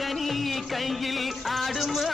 மாங்கனி கையில் ஆடுமா?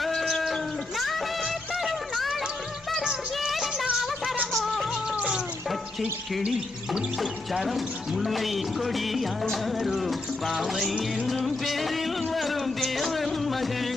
பச்சை கிளி முத்துச்சரம் முல்லை கொடி யாரோ பாவை என்னும் பேரில் வரும் தேவன் மகள்.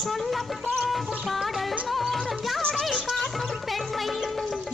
சொல்ல போகும் பாடல் நோடும் யாரை காட்டும் பெண்மை.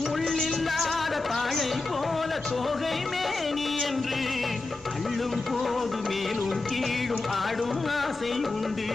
முள்ளில்லாத தாழை போல தோகை மேனி என்று அள்ளும் போது மேலும் கீழும் ஆடும் ஆசை உண்டு.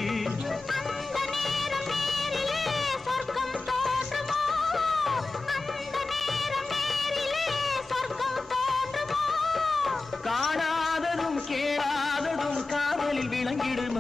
காணாததும் கேளாததும் காதலில் விளங்கிடும்